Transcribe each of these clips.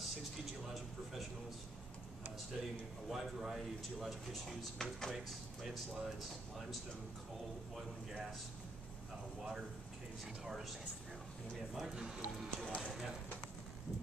60 geologic professionals uh, studying a wide variety of geologic issues, earthquakes, landslides, limestone, coal, oil and gas, uh, water, caves and karst. And we have my group doing geologic mapping.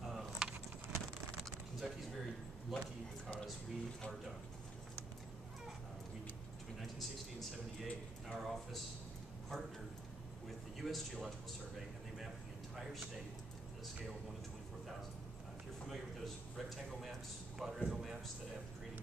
Um, Kentucky's very lucky because we are done. Uh, we, between 1960 and 78, our office partnered with the U.S. Geological Survey, and they mapped the entire state at a scale of 1 to 24,000. Uh, if you're familiar with those rectangle maps, quadrangle maps that have the green,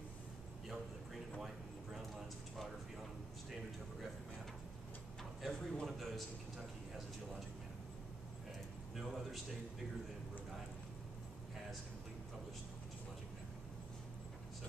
the green and white, and the brown lines for topography on a standard topographic map, every one of those in Kentucky has a geologic map. Okay? No other state bigger than Rhode Island has complete published geologic mapping. So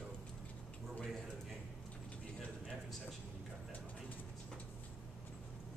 we're way ahead of the game. To be ahead of the mapping section, when you've got that behind you.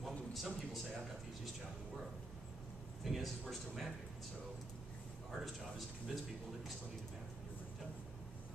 One, some people say I've got the easiest job in the world. Thing is, is we're still mapping. So the hardest job is to convince people that you still need to map when you're already done.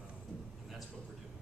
Um, and that's what we're doing.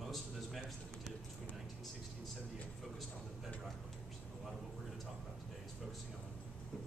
Most of those maps that we did between 1960 and 78 focused on the bedrock layers. And a lot of what we're going to talk about today is focusing on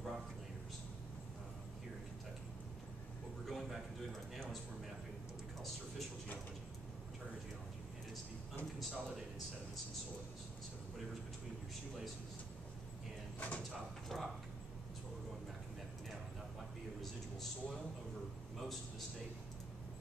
rock layers uh, here in Kentucky. What we're going back and doing right now is we're mapping what we call surficial geology, quaternary geology, and it's the unconsolidated sediments and soils. So whatever's between your shoelaces and the top of the rock is what we're going back and mapping now. And that might be a residual soil over most of the state,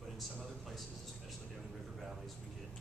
but in some other places, especially down in river valleys, we get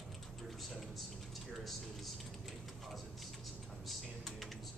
uh, river sediments and terraces and lake deposits, and sometimes sand dunes.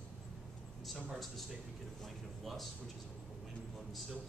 In some parts of the state, we get a blanket of loess, which is a, wind-blown silt.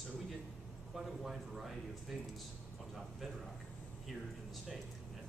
So we get quite a wide variety of things on top of bedrock here in the state. And that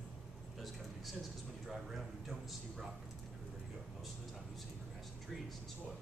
does kind of make sense because when you drive around, you don't see rock everywhere you go. Most of the time, you see grass and trees and soil.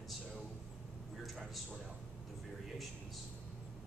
And so we're trying to sort out the variations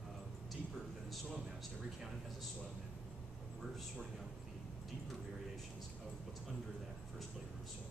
uh, deeper than the soil maps. Every county has a soil map. But we're sorting out the deeper variations of what's under that first layer of soil.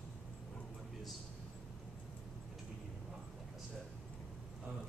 What is between you and rock, like I said. Um,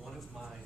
one of my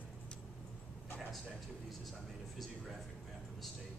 past activities is I made a physiographic map of the state.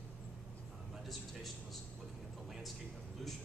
Uh, my dissertation was looking at the landscape evolution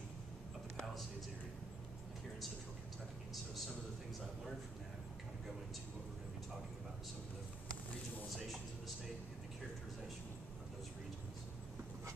of the Palisades area here in central Kentucky. And so some of the things I've learned from that kind of go into what we're going to be talking about, some of the regionalizations of the state and the characterization of those regions,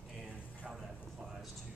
and how that applies to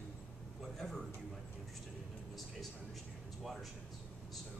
whatever you might be interested in. And in this case, I understand it's watersheds. So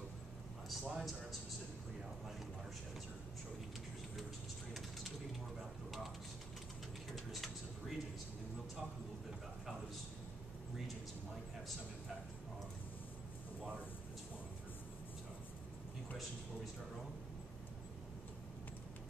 my slides aren't specifically outlining watersheds or showing you pictures of rivers and streams. It's going to be more about the rocks and the characteristics of the regions. And then we'll talk a little bit about how those regions might have some impact on the water that's flowing through. So, any questions before we start rolling?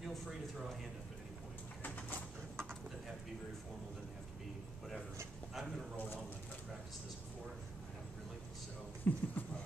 Feel free to throw a hand up at any point, okay? Doesn't have to be very formal, doesn't have to be whatever. I'm gonna roll on like I've practiced this before, I haven't really, so, um,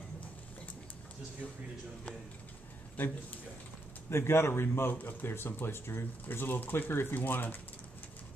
just feel free to jump in They've, as we go. they've got a remote up there someplace, Drew. There's a little clicker if you want to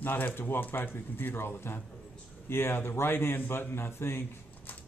not have to walk back to the computer all the time. Probably just go. Yeah, the right hand button, I think,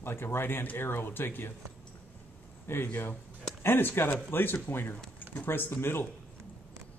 like a right hand arrow will take you. There you go. And it's got a laser pointer. You press the middle,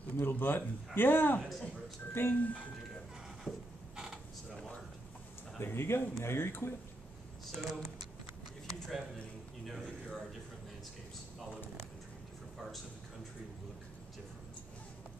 the middle button. Yeah. Uh-huh. There you go. Now you're equipped. So, if you've traveled any, you know that there are different landscapes all over the country. Different parts of the country look different.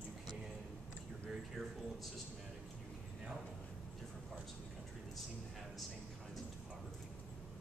You can, if you're very careful and systematic, you can outline different parts of the country that seem to have the same kinds of topography.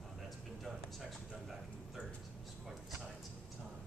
Uh, that's been done. It was actually done back in the thirties. It was quite the science at the time.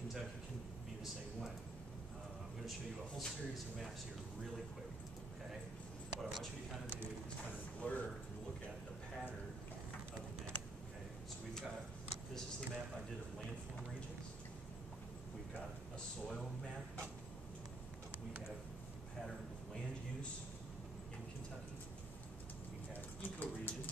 Kentucky can be the same way. Uh, I'm gonna show you a whole series of maps here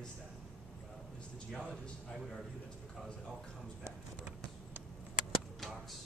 is that? Well, as the geologist, I would argue that's because it all comes back to rocks. The rocks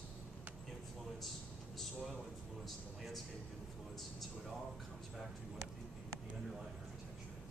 influence the soil, influence the landscape, influence, and so it all comes back to what the, the, the underlying architecture is.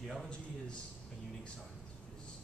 Geology is a unique science. It's,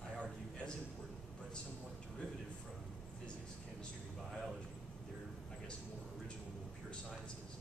I argue, as important, but somewhat derivative from physics, chemistry, biology. They're, I guess, more original, more pure sciences.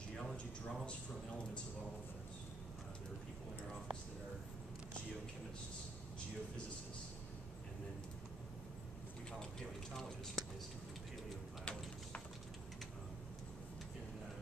Geology draws from elements of all of them office that are geochemists, geophysicists, and then we call them paleontologists, basically paleobiologists. Um, and uh,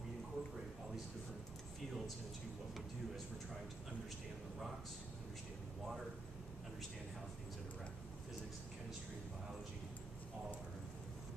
we incorporate all these different fields into what we do as we're trying to understand the rocks, understand the water, understand how things interact. Physics, chemistry, biology, all are important.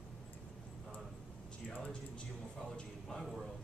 Um, geology and geomorphology in my world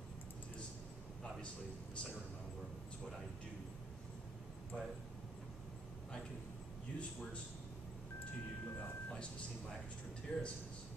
is obviously the center of my world. It's what I do. But I can use words to you about Pleistocene lacustrine terraces.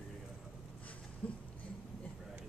You're gonna go, right, right.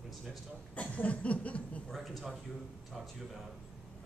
When's the next talk? Or I can talk you, talk to you about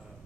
um,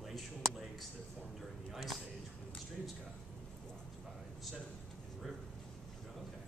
glacial lakes that formed during the Ice Age when the streams got blocked by sediment in the river. You go, okay,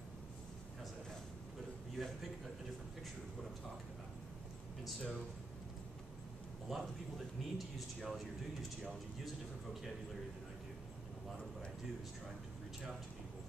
how's that happen? But you have a, pic- a a different picture of what I'm talking about. And so, a lot of the people that need to use geology or do use geology use a different vocabulary than I do. And a lot of what I do is trying to people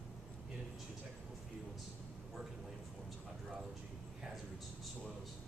in geotechnical fields, work in landforms, hydrology, hazards, soils,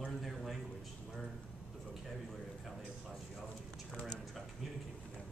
learn their language, learn the vocabulary of how they apply geology, and turn around and try to communicate to them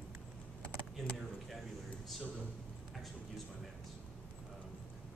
in their vocabulary so they'll actually use my maps. Um,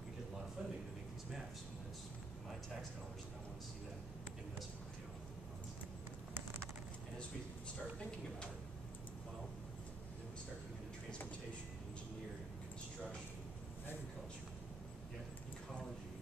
we get a lot of funding to make these maps, and that's my tax dollars, and I want to see that investment pay off. And as we start thinking about it, well, then we start thinking of transportation, engineering, construction, agriculture, yeah, ecology,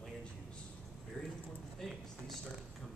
land use, very important things. These start to become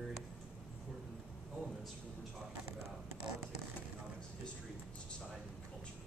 very, very important elements when we're talking about politics, economics, history, society, and culture.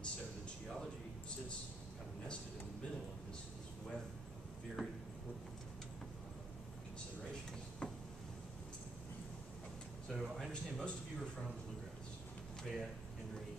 And so the geology sits kind of nested in the middle of this, this web of very important uh, considerations. So I understand most of you are from the Bluegrass, Fayette, Henry,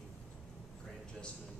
Grant, Jessamine,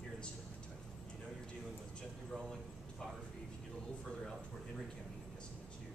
here in Central Kentucky. You know you're dealing with gently rolling topography. If you get a little further out toward Henry County, I'm guessing that's you.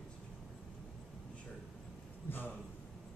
Sure. Um,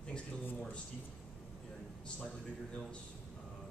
things get a little more steep, know, slightly bigger hills, um,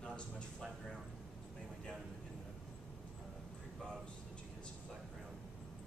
not as much flat ground, mainly down in the, in the uh, creek bottoms that you get some flat ground.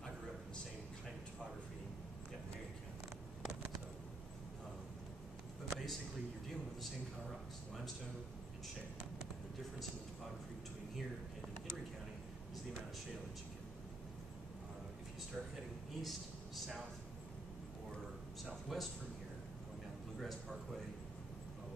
I grew up in the same kind of topography in Marion County. So, um, but basically, you're dealing with the same kind of rocks, limestone and shale. And the difference in the topography between here and in Henry County is the amount of shale that you get. Uh, if you start heading east, south, or southwest from here, going down Bluegrass Parkway,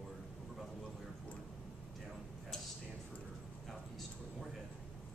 or over by the Louisville Airport, down past Stanford, or out east toward Morehead,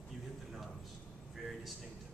you hit the knobs, very distinctive.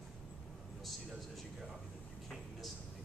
Um, You'll see those as you go. I mean, you can't miss them. They-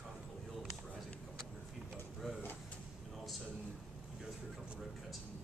Conical hills rising a couple hundred feet above the road, and all of a sudden, you go through a couple road cuts and the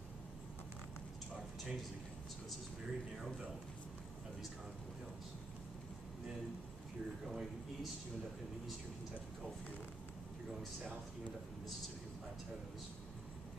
topography changes again. So it's this very narrow belt of these conical hills. And then, if you're going east, you end up in the eastern Kentucky coalfield. If you're going south, you end up in the Mississippi plateaus.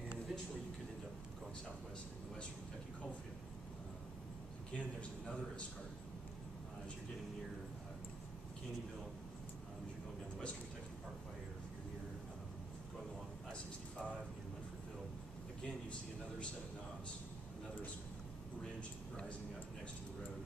And eventually, you could end up going southwest in the western Kentucky coalfield. Uh, Again, there's another escarpment uh, as you're getting near uh, Caneyville, um, as you're going down the Western Kentucky Parkway, or if you're near, um, going along I-65 near Munfordville, again, you see another set of knobs, another s- ridge rising up next to the road,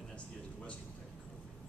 and that's the edge of the Western Kentucky Coalfield.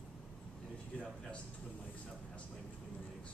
And if you get out past the Twin Lakes, out past Land Between the Lakes,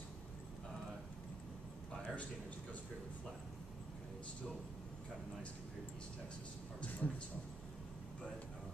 uh, by our standards, it goes fairly flat. Okay, it's still kind of nice compared to East Texas, and parts of Arkansas. But, um,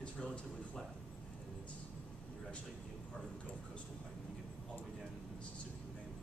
it's relatively flat, and it's, you're actually in part of the Gulf Coastal Plain when you get all the way down into the Mississippi mainland.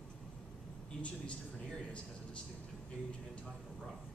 Each of these different areas has a distinctive age and type of rock.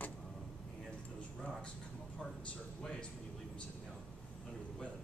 Um, and those rocks come apart in certain ways when you leave them sitting out under the weather.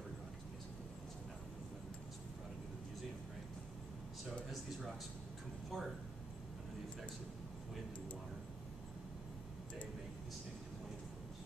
Every rock is basically sitting out under the weather, that's what we brought it into the museum, right? So as these rocks come apart under the effects of wind and water, they make distinctive landforms.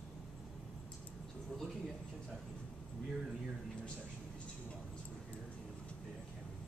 So if we're looking at Kentucky, we're near the intersection of these two lines. We're here in Fayette County.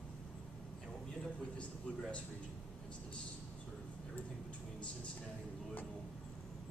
And what we end up with is the bluegrass region. It's this sort of everything between Cincinnati, Louisville,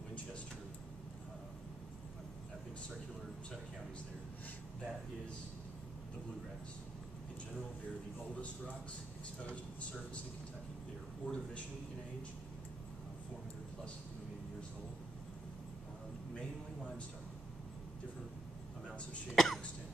Winchester, uh, that big circular set of counties there. That is the bluegrass. In general, they're the oldest rocks exposed to the surface in Kentucky. They are Ordovician in age, uh, 400 plus million years old. Um, mainly limestone, different amounts of shale mixed in.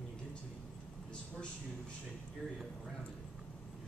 When you get to this horseshoe-shaped area around it,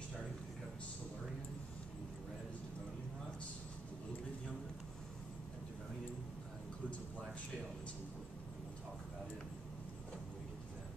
you're starting to pick up Silurian and Jerez Devonian rocks, a little bit younger. And Devonian uh, includes a black shale that's important, and we'll talk about it when we get to that.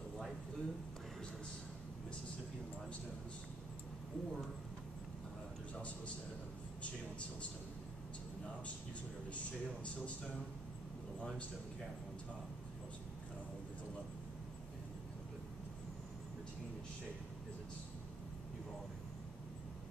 The light blue represents Mississippian limestones, or uh, there's also a set of shale and siltstone. So the knobs usually and siltstone with a limestone cap on top. Helps kind of hold the hill up and it retain its shape as it's evolving.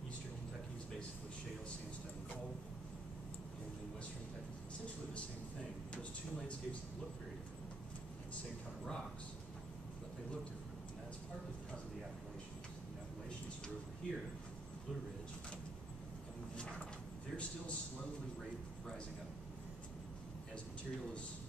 Eastern Kentucky is basically shale, sandstone, coal. And then western Kentucky is essentially the same thing. Those two landscapes look very different. They're the same kind of rocks, but they look different. And that's partly because of the Appalachians. The Appalachians are over here, Blue Ridge, and they're still slowly rising up. As material is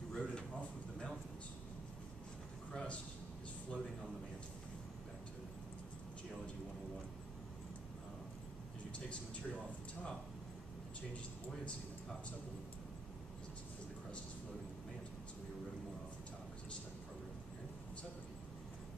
eroded off of the mountains, the crust is floating on the mantle, back to geology 101. Uh, as you take some material off the top, it changes the buoyancy and it pops up a little as, it's- as the crust is floating on the mantle. So we erode more off the top because it's stuck programmed here, separately.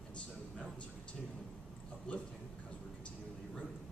And so the mountains are continually uplifting because we're continually eroding.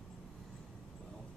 Well,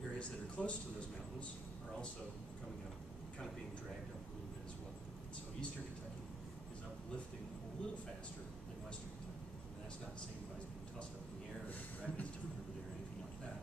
the areas that are close to those mountains are also coming up, kind of being dragged up a little bit as well. So eastern Kentucky is uplifting a little faster than western Kentucky. And that's not saying anybody's being tossed up in the air or gravity's different over there or anything like that.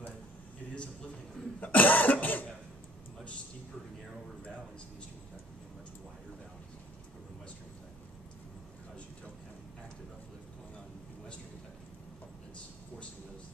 But it is uplifting. We have much steeper, narrower valleys in eastern Kentucky and much wider valleys over in western Kentucky. Because you don't have active uplift going on in western Kentucky that's forcing those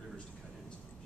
rivers to cut in as much.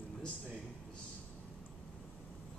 And this thing is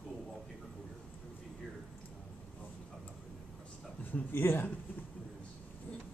cool wallpaper border. It would be here. Uh, I'll talk about putting it across the top. Yeah.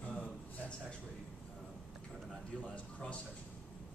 Um, that's actually uh, kind of an idealized cross section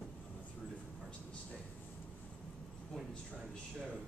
uh, through different parts of the state. The point it's trying to show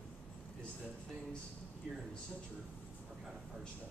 is that things here in the center are kind of arched up.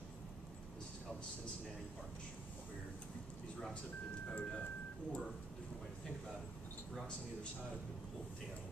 This is called the Cincinnati Arch, where these rocks have been bowed up, or a different way to think about it, rocks on either side have been pulled down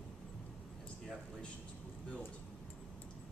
as the Appalachians were built.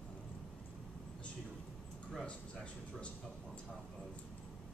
um, a sheet of crust was actually thrust up on top of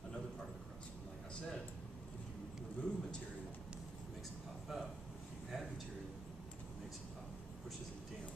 another part of the crust. And like I said, if you remove material, it makes it pop up. If you add material, it makes it pop, pushes it down.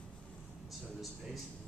So this basin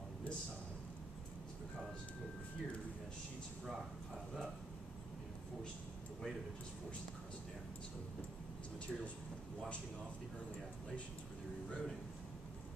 on this side is because over here we had sheets of rock piled up and it forced, the weight of it just forced the crust down. So as material's washing off the early Appalachians where they're eroding,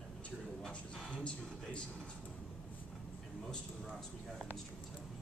that material washes into the basin that's formed. And most of the rocks we have in eastern Kentucky,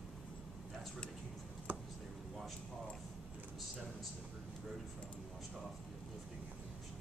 that's where they came from, because they were washed off, there were sediments that were eroded from and washed off the uplifting of the ocean.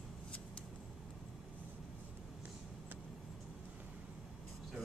So,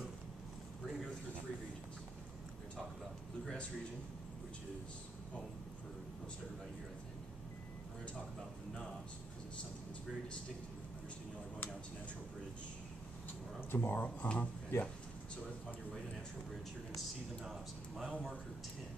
we're gonna go through three regions. We're gonna talk about region, which is home for most everybody here, I think. We're gonna talk about the knobs, because it's something that's very distinctive. I understand y'all are going out to Natural Bridge tomorrow. Tomorrow. Uh huh. Okay. Yeah. So if- on your way to Natural Bridge, you're gonna see the knobs. At Mile marker ten,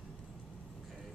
okay,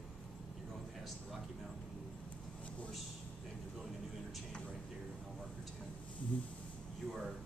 you're going past the Rocky Mountain, of course, and they're building a new interchange right there at mile marker ten. hmm You are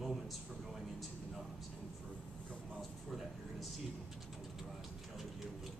moments from going into the knobs, and for a couple miles before that, you're gonna see them on the horizon. Kelly, will be able to,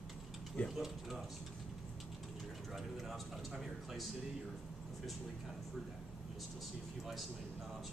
Yeah. look, knobs. And you're gonna drive into the knobs. By the time you're at Clay City, you're officially kind of through that. You'll still see a few isolated knobs,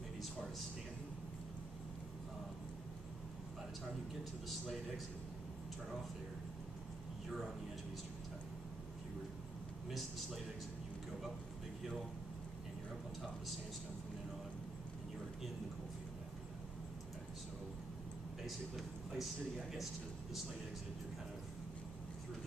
maybe as far as Stanton. Um, By the time you get to the Slade exit, turn off there, you're on the edge of eastern Kentucky. If you were, miss the Slade exit, you would go up the big hill, and you're up on top of the sandstone from then on, and you're in the coal field after that. Okay, so basically from Clay City, I guess, to the Slade exit, you're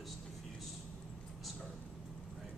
this diffuse escarpment, right?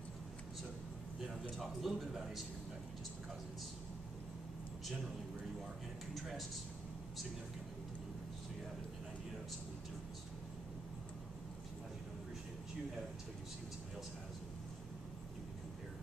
So then I'm gonna talk a little bit about eastern Kentucky, just because it's generally where you are, and it contrasts significantly with the bluegrass, so you have an idea of some of the difference. Sometimes you don't appreciate what you have until you see what somebody else has, and you can compare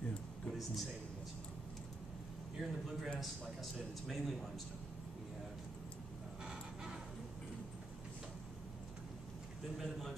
Yeah. what Good the same and what's not. Here in the bluegrass, like I said, it's mainly limestone. We have uh,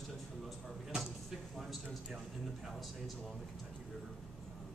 limestones for the most part. We have some thick limestones down in the Palisades along the Kentucky River. Um,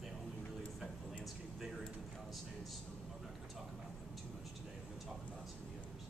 They only really affect the landscape there in the Palisades, so I'm not gonna talk about them too much today. I'm gonna talk about some of the others.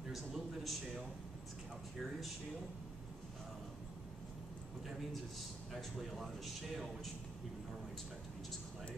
There's a little bit of shale, it's calcareous shale. Um, What that means is actually a lot of the shale, which we would normally expect to be just clay,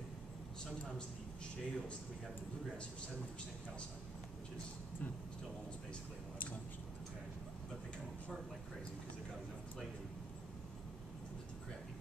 sometimes the shales that we have in the bluegrass are seventy percent calcite, which is Hmm. still almost basically a limestone. Okay, but they come apart like crazy because they've got enough clay in that they're crappy.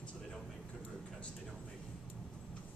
And so they don't make good road cuts, they don't make,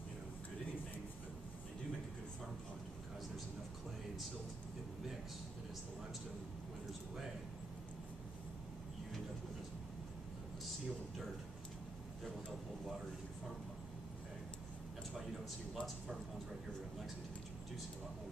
you know, good anything, but they do make a good farm pond because there's enough clay and silt in the mix that as the limestone withers away, you end up with a, a seal of dirt that will help hold water in your farm pond, okay? That's why you don't see lots of farm ponds right here around Lexington, you do see a lot more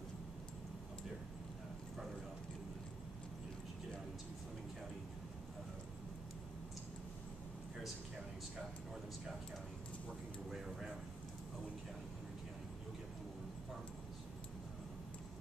up there, uh, farther out in the, you know, as you get out into Fleming County, uh, Harrison County, Scott, northern Scott County, working your way around Owen County, Henry County, you'll get more farm ponds. uh,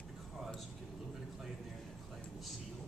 Because you get a little bit of clay in there, and that clay will seal,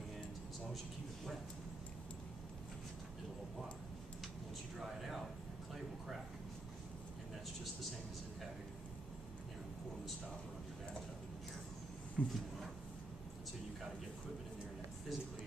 and as long as you keep it wet, it'll hold water. Once you dry it out, that clay will crack, and that's just the same as having, you know, pouring the stopper on your bathtub. And so you've gotta get equipment in there that physically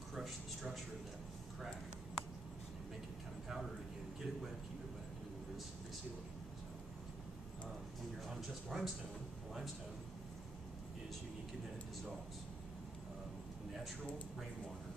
crush the structure of that crack and make it kind of powder again, get it wet, keep it wet, and then rinse, reseal it. So, um, when you're on just limestone, limestone is unique in that it dissolves. Um, natural rainwater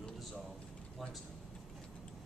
will dissolve limestone.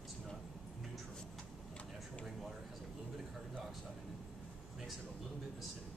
It's not neutral. Uh, natural rainwater has a little bit of carbon dioxide in it, makes it a little bit acidic.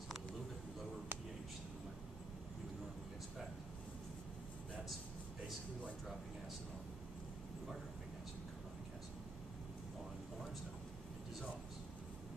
So a little bit lower pH than what we would normally expect. That's basically like dropping acid on, we are dropping acid, carbonic acid, on a limestone. It dissolves.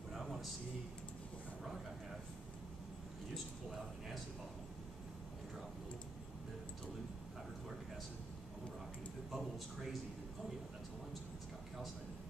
When I wanna see what kind of rock I have, I used to pull out an acid bottle and drop a little bit of dilute hydrochloric acid on the rock, and if it bubbles crazy, then, oh yeah, that's a limestone, it's got calcite in it.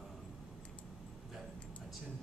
Um, That, I tend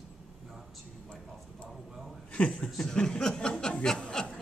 not to wipe off the bottle well, and there's several, You get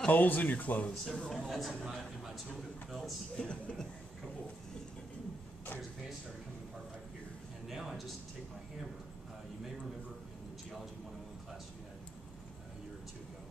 holes in your clothes. several holes in my, in my tool belts, and a couple pairs of pants started coming apart right here. And now I just take my hammer, uh, you may remember in the geology one oh one class you had uh, a year or two ago,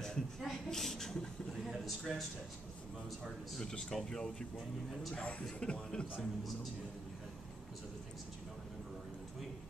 that they had the scratch test with the Mohs hardness. Is it just called geology one? And you had talc as a one, and diamond as a ten, and you had those other things that you don't remember are in between.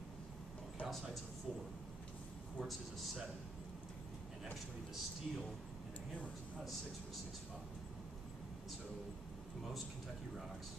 Well, calcite's a four, quartz is a seven, and actually the steel and a hammer is about six or six five. So most Kentucky rocks,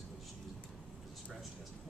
because she's a scratch test.